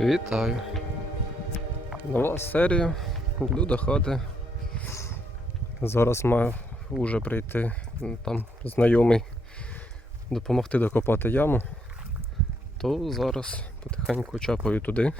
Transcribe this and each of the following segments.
Вітаю! Нова серія. Йду до хати. Зараз мав уже прийти там знайомий допомогти докопати яму. То зараз потихеньку чапаю туди.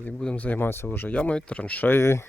І будемо займатися вже ямою, траншеєю,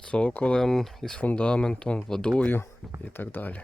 цоколем із фундаментом, водою і так далі.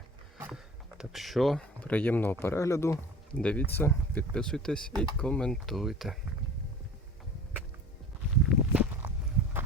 Так що приємного перегляду. Дивіться, підписуйтесь і коментуйте.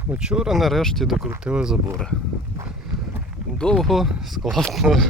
Вчора нарешті докрутили забори. Довго, складно,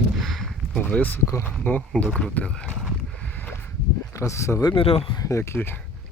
високо, ну, докрутили. Якраз все виміряв, як і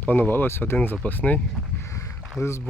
планувалось, один запасний лист.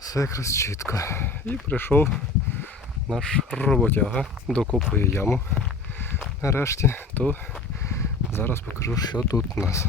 Все якраз чітко. І прийшов наш роботяга, докопує яму нарешті, то зараз покажу, що тут у нас.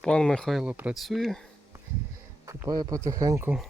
Пан Михайло працює, копає потихеньку.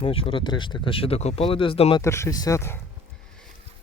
Ми вчора три штика ще докопали десь до метр шістдесят.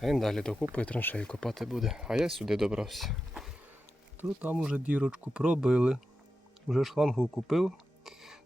А він далі докопує траншею копати буде. А я сюди добрався. То там уже дірочку пробили. Вже шлангу купив,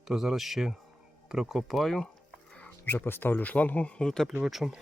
то зараз ще прокопаю. Вже поставлю шлангу з утеплювачем.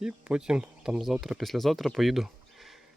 І потім там завтра, післязавтра поїду,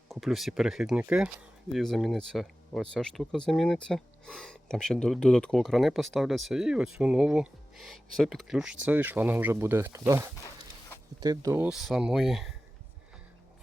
куплю всі перехідники і заміниться оця штука заміниться. Там ще додатково крани поставляться і оцю нову. Все підключиться і шланга вже буде туди йти до самої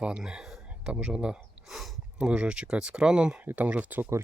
ванни. Там вже вона буде вже чекати з краном і там вже в цоколь,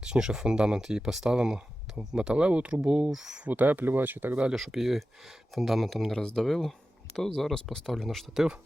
точніше фундамент її поставимо. Там в металеву трубу, в утеплювач і так далі, щоб її фундаментом не роздавило то зараз поставлю на штатив,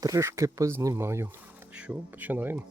трішки познімаю. Так що починаємо.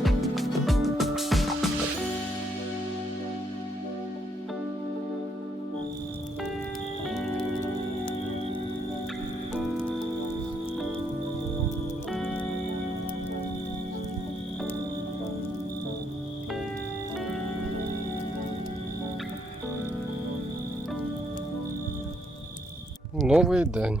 Новий день.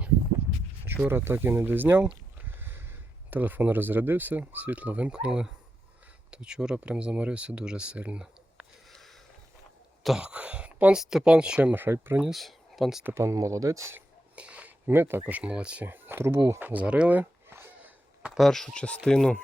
Вчора так і не дозняв. Телефон розрядився, світло вимкнули. То вчора прям заморився дуже сильно. Так, пан Степан ще мишей приніс. Пан Степан молодець. Ми також молодці. Трубу зарили першу частину.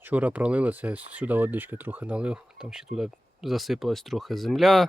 Вчора пролили, це я сюди водички трохи налив, там ще туди засипалась трохи земля.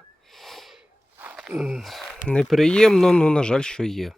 Неприємно, ну, на жаль, що є.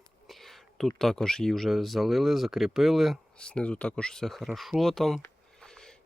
Тут також її вже залили, закріпили. Знизу також все хорошо там.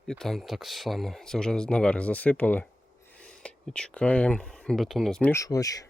І там так само. Це вже наверх засипали. І чекаємо бетонозмішувач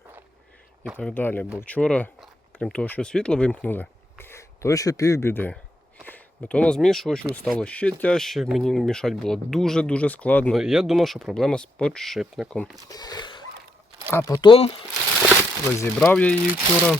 і так далі. Бо вчора, крім того, що світло вимкнули, то ще півбіди. Бетонозмішувачу стало ще тяжче, мені мішати було дуже-дуже складно. І я думав, що проблема з подшипником. А потім розібрав я її вчора.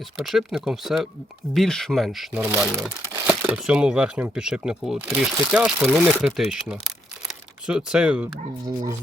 І з підшипником все більш-менш нормально. По цьому верхньому підшипнику трішки тяжко, але не критично. Це,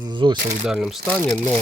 зовсім ідеальному стані, але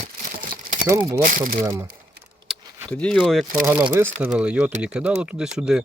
в чому була проблема? Тоді його як погано виставили, його тоді кидали туди-сюди,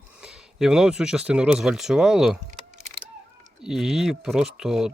і воно цю частину розвальцювало і просто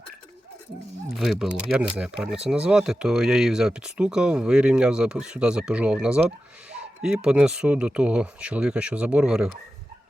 вибило. Я не знаю, як правильно це назвати, то я її взяв, підстукав, вирівняв, сюди запижував назад і понесу до того чоловіка, що забор варив.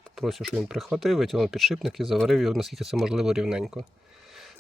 Попросив, що він прихватив, витягнув підшипник і заварив його, наскільки це можливо рівненько.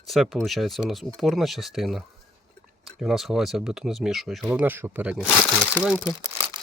Це виходить у нас упорна частина. І в нас ховається в бетонозмішувач. Головне, що передня частина ціленька,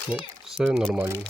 ну, все нормально.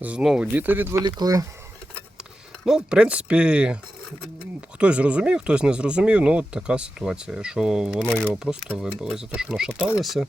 Знову діти відволікли. Ну, в принципі, хтось зрозумів, хтось не зрозумів. Ну, от така ситуація, що воно його просто вибило. За те, що воно шаталося,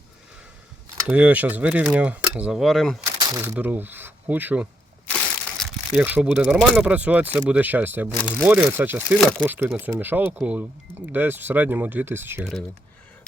то я його зараз вирівняв, заварим, зберу в кучу. Якщо буде нормально працювати, це буде щастя. Бо в зборі ця частина коштує на цю мішалку десь в середньому 2000 гривень.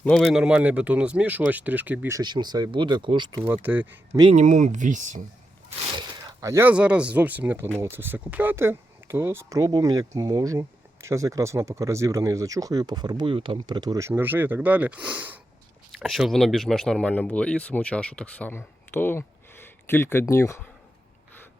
Новий нормальний бетонозмішувач, трішки більше, ніж цей, буде коштувати мінімум 8. А я зараз зовсім не планував це все купляти, то спробуємо як можу. Зараз якраз вона поки розібрана і зачухаю, пофарбую, там перетворю міржі і так далі. Щоб воно більш-менш нормально було. І саму чашу так само. То кілька днів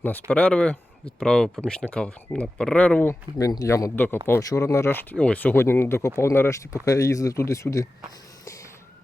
у нас перерви. Відправив помічника на перерву. Він яму докопав вчора нарешті. Ой, сьогодні не докопав нарешті, поки я їздив туди-сюди.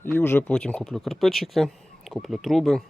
І вже потім куплю кирпичики, куплю труби.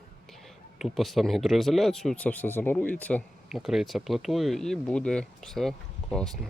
Тут поставимо гідроізоляцію, це все замурується, накриється плитою і буде все класно.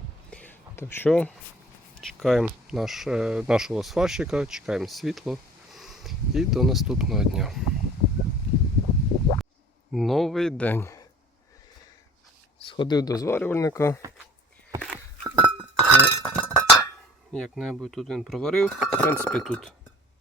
Так що чекаємо наш, е, нашого сварщика, чекаємо світло і до наступного дня. Новий день. Сходив до зварювальника. Як-небудь тут він проварив. В принципі, тут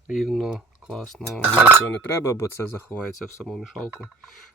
рівно, класно. Гнати його не треба, бо це заховається в саму мішалку.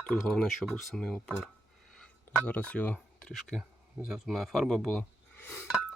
Тут головне, щоб був самий опор. То зараз його трішки взяв, у мене фарба була.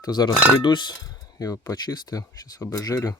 То зараз прийдусь, його почистив, зараз обезжирю,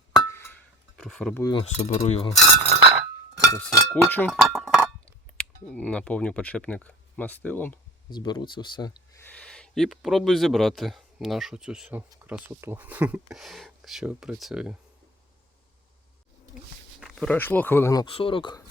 профарбую, соберу його це все в кучу, наповню підшипник мастилом, зберу це все і попробую зібрати нашу цю всю красоту, що працює. Пройшло хвилинок 40.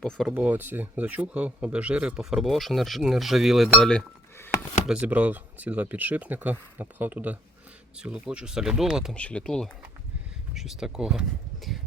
Пофарбував ці зачухав, обезжирив, пофарбував, що не ржавіли далі. Розібрав ці два підшипника, напхав туди цілу кучу солідола там, чи літола, щось такого.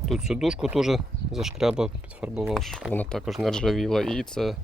Тут цю дужку теж зашкрябав, підфарбував, щоб вона також не ржавіла. І це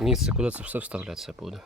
місце, куди це все вставлятися буде.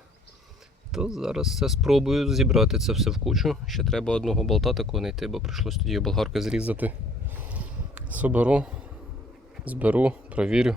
То зараз все спробую зібрати це все в кучу. Ще треба одного болта такого знайти, бо прийшлось тоді болгаркою зрізати. Соберу, зберу, провірю.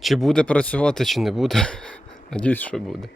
Чи буде працювати, чи не буде. Надіюсь, що буде.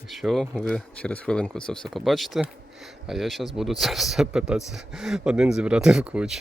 Так що ви через хвилинку це все побачите, а я зараз буду це все питатися один зібрати в кучу.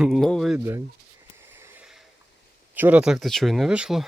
Новий день. Вчора так те й не вийшло.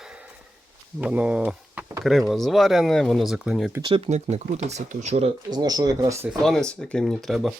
Воно криво зварене, воно заклинює підшипник, не крутиться. То вчора знайшов якраз цей фланець, який мені треба.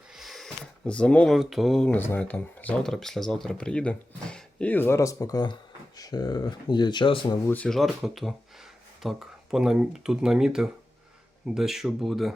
Замовив, то не знаю, там завтра, післязавтра приїде. І зараз, поки ще є час, на вулиці жарко, то так, понам... тут намітив, де що буде.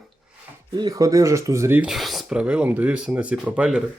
І ходив же ж тут з рівнем, з правилом, дивився на ці пропелери.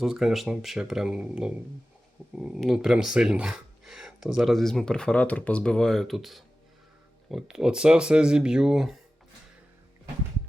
Тут, звісно, ще прям, ну, ну, прям сильно. То зараз візьму перфоратор, позбиваю тут. От, оце все зіб'ю.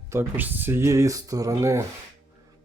Також з цієї сторони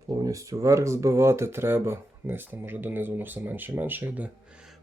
повністю верх збивати треба. Десь там може донизу воно все менше і менше йде.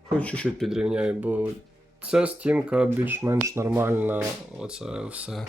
Хоч чуть-чуть підрівняю, бо ця стінка більш-менш нормальна. Оце все.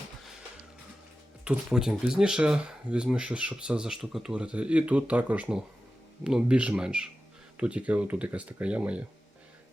Тут потім пізніше візьму щось, щоб це заштукатурити. І тут також, ну, ну більш-менш. Тут тільки отут якась така яма є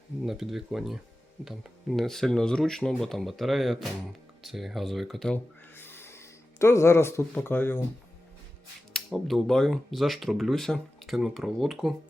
на підвіконні. Там не сильно зручно, бо там батарея, там цей газовий котел. То зараз тут його обдовбаю, заштроблюся, кину проводку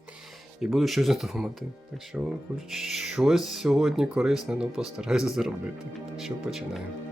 і буду щось думати. Так що хоч щось сьогодні корисне, ну постараюсь зробити. Так що починаємо.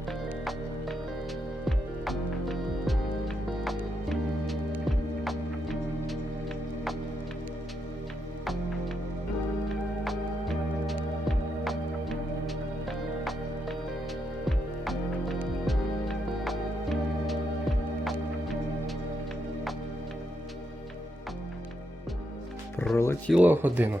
Пролетіла година.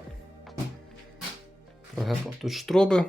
Прогепав тут штроби.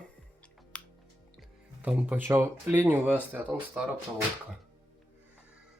Там почав лінію вести, а там стара проводка.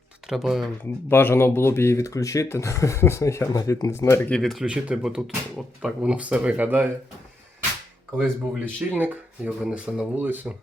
Тут треба бажано було б її відключити. Я навіть не знаю, як її відключити, бо тут от так воно все виглядає. Колись був лічильник, його винесли на вулицю.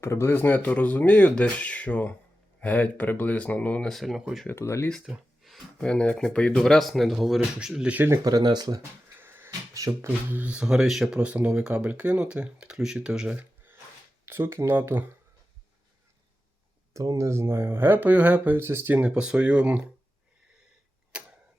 Приблизно я то розумію, дещо геть приблизно, ну не сильно хочу я туди лізти. Бо я ніяк не поїду в рес, не говорю, що лічильник перенесли. Щоб з горища просто новий кабель кинути, підключити вже цю кімнату. То не знаю. Гепаю, гепаю ці стіни по своєму.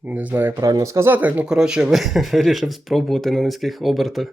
Не знаю, як правильно сказати. Ну, коротше, вирішив спробувати на низьких обертах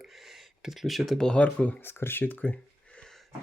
підключити болгарку з корчіткою.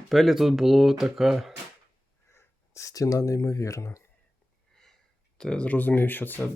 Пелі тут була така стіна неймовірна. То я зрозумів, що це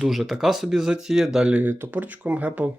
дуже така собі затія. Далі топорчиком гепав.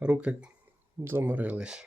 Руки заморились.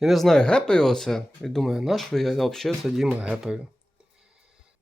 І не знаю, гепаю оце. І думаю, на що я взагалі це Діма гепаю.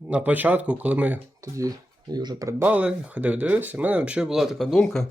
На початку, коли ми тоді її вже придбали, ходив дивився, в мене взагалі була така думка,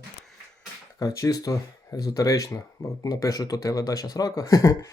така чисто езотерична. Бо напишу тут я ледача срака.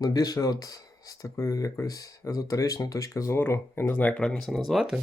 Ну більше от з такої якоїсь езотеричної точки зору, я не знаю, як правильно це назвати.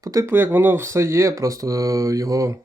По типу, як воно все є, просто його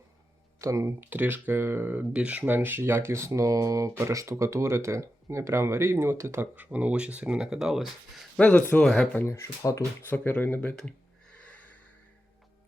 там трішки більш-менш якісно перештукатурити, не прям вирівнювати, так, щоб воно очі сильно не кидалось. Без оцього гепання, щоб хату сокирою не бити.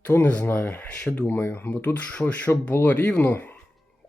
То не знаю, ще думаю. Бо тут, щоб було рівно,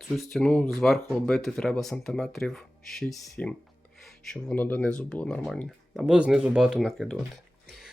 цю стіну зверху оббити треба сантиметрів 6-7, щоб воно донизу було нормально. Або знизу багато накидувати.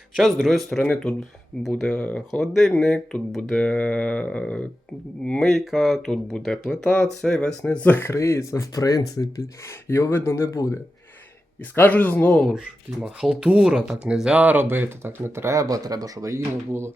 Хоча, з другої сторони, тут буде холодильник, тут буде е, мийка, тут буде плита, цей весь низ закриється, в принципі, його видно не буде. І скажуть знову ж, Діма, халтура, так не можна робити, так не треба, треба, щоб рівно було.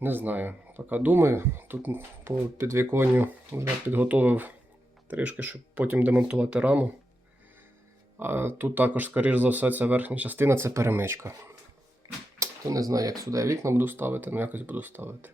Не знаю. Поки думаю, тут по підвіконню вже підготовив трішки, щоб потім демонтувати раму. А тут також, скоріш за все, ця верхня частина це перемичка. То не знаю, як сюди я вікна буду ставити, але якось буду ставити.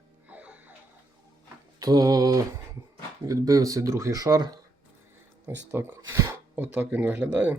То відбив цей другий шар. Ось так. Отак він виглядає.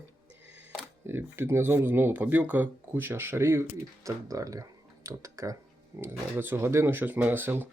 І під низом знову побілка, куча шарів і так далі. То таке. За цю годину щось в мене сил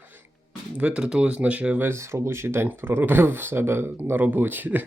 витратилось, наче весь робочий день проробив в себе на роботі.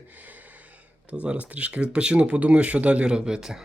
То зараз трішки відпочину, подумаю, що далі робити.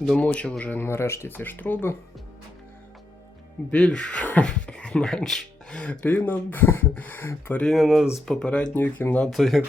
Домочив вже нарешті ці штруби. Більш-менш рівно порівняно з попередньою кімнатою.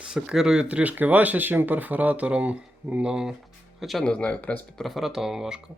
Сокирою трішки важче, ніж перфоратором. Ну, хоча не знаю, в принципі, перфоратором важко.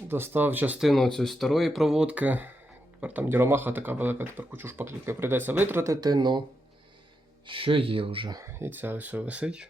Достав частину цієї старої проводки. Тепер там діромаха така велика, тепер кучу шпаклівки прийдеться витратити, ну що є вже. І ця ось висить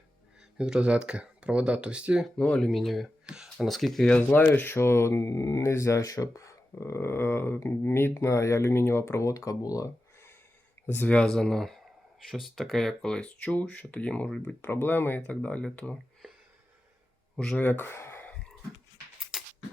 від розетки. Провода товсті, ну алюмінієві. А наскільки я знаю, що не можна, щоб е, мідна і алюмінієва проводка була зв'язана. Щось таке я колись чув, що тоді можуть бути проблеми і так далі. То вже як,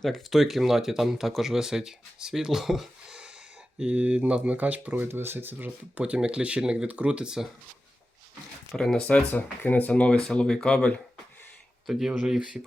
як в той кімнаті, там також висить світло. І на вмикач провід висить, це вже потім як лічильник відкрутиться, перенесеться, кинеться новий силовий кабель. Тоді вже їх всі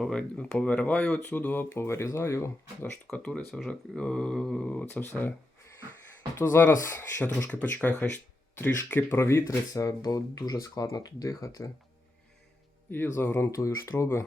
повириваю отсюди, повирізаю, заштукатуриться вже е, це все. То зараз ще трошки почекай, хай трішки провітриться, бо дуже складно тут дихати. І загрунтую штроби,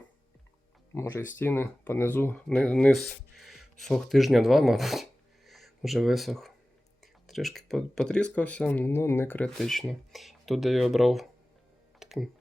може і стіни понизу. Ни- Низ сох тижня-два, мабуть. Вже висох. Трішки потріскався, але не критично. Тут, я обрав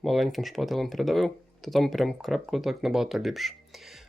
маленьким шпателем придавив, то там прям крапко так набагато ліпше.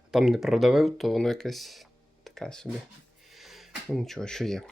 А там не продавив, то воно якесь таке собі. Ну нічого, що є.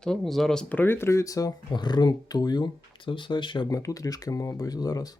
То зараз провітрюється, ґрунтую. Це все ще обмету трішки, мабуть, зараз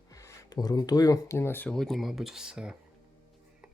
погрунтую. І на сьогодні, мабуть, все.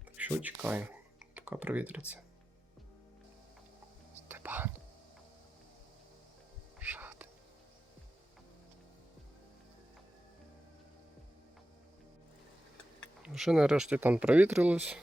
Так що чекаю, поки провітриться. Вже нарешті там провітрилось,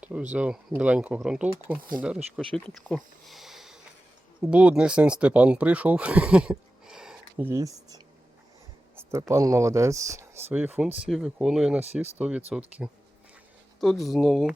то взяв біленьку грунтовку, відерочку, щіточку. Блудний син Степан прийшов. Їсть. Степан молодець. Свої функції виконує на всі 100%. Тут знову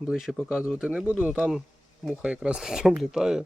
ближче показувати не буду, але там муха якраз на чому літає.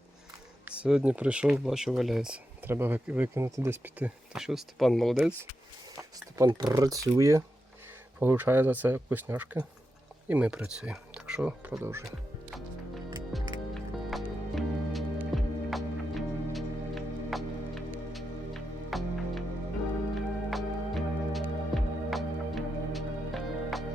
Сьогодні прийшов, бачу, валяється. Треба викинути десь піти. Так що Степан молодець. Степан працює, получає за це вкусняшки. І ми працюємо. Так що продовжуємо.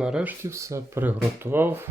Нарешті все перегрунтував.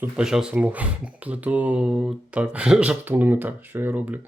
Тут почав саму плиту так, раптом думаю, так, що я роблю.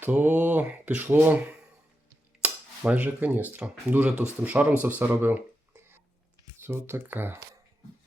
То пішло майже каністра. Дуже товстим шаром це все робив. Це таке.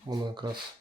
Воно якраз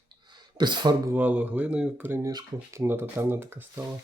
підфарбувало глиною в переміжку. Кімната темна така стала.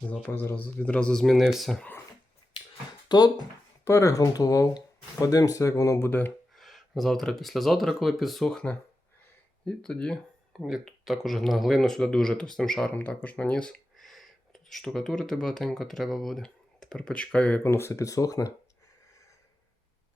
Запах зразу, відразу змінився. То перегрунтував. Подивимося, як воно буде завтра, післязавтра, коли підсохне. І тоді, як тут також на глину сюди дуже товстим шаром також наніс. Тут штукатурити багатенько треба буде. Тепер почекаю, як воно все підсохне.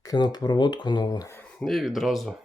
Кину проводку нову. І відразу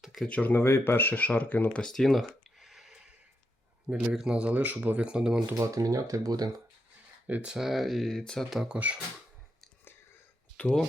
такий чорновий перший шар кину по стінах. Біля вікна залишу, бо вікно демонтувати міняти будемо. І це, і це також. То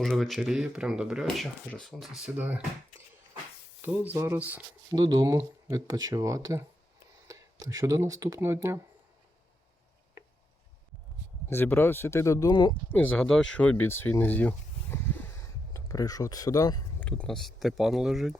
вже вечеріє, прям добряче, вже сонце сідає. То зараз додому відпочивати. Так що до наступного дня. Зібрався йти додому і згадав, що обід свій не з'їв. Прийшов сюди, тут у нас Степан лежить,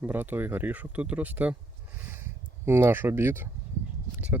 братовий горішок тут росте. Наш обід. Це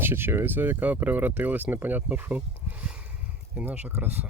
чечевиця, яка превратилась непонятно в що. І наша краса.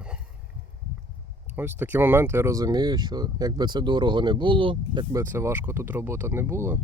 Ось такі моменти я розумію, що якби це дорого не було, якби це важко тут робота не було,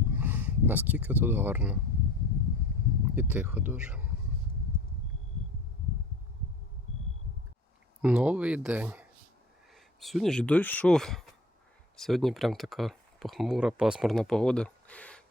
наскільки тут гарно. І тихо дуже. Новий день. Сьогодні ж дощ йшов. Сьогодні прям така похмура, пасмурна погода.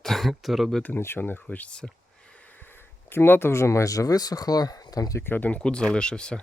То, то робити нічого не хочеться. Кімната вже майже висохла, там тільки один кут залишився.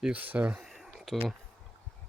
І все. То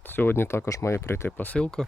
сьогодні також має прийти посилка.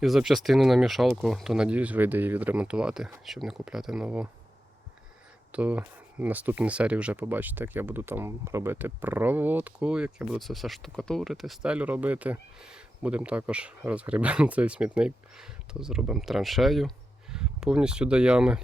І запчастину на мішалку, то надіюсь, вийде її відремонтувати, щоб не купляти нову. То наступній серії вже побачите, як я буду там робити проводку, як я буду це все штукатурити, стелю робити. Будемо також розгрібати цей смітник, то зробимо траншею повністю до ями.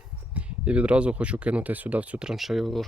І відразу хочу кинути сюди в цю траншею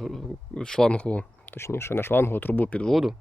шлангу, точніше, не шлангу, а трубу під воду.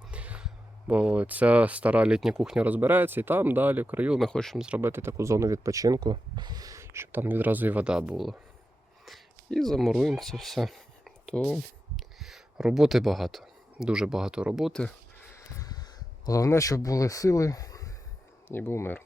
Бо ця стара літня кухня розбирається, і там далі, в краю, ми хочемо зробити таку зону відпочинку, щоб там відразу і вода була. І замуруємо це все. То роботи багато. Дуже багато роботи. Головне, щоб були сили і був мир.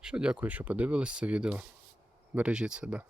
Що дякую, що подивились це відео. Бережіть себе.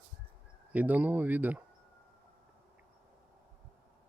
І до нового відео.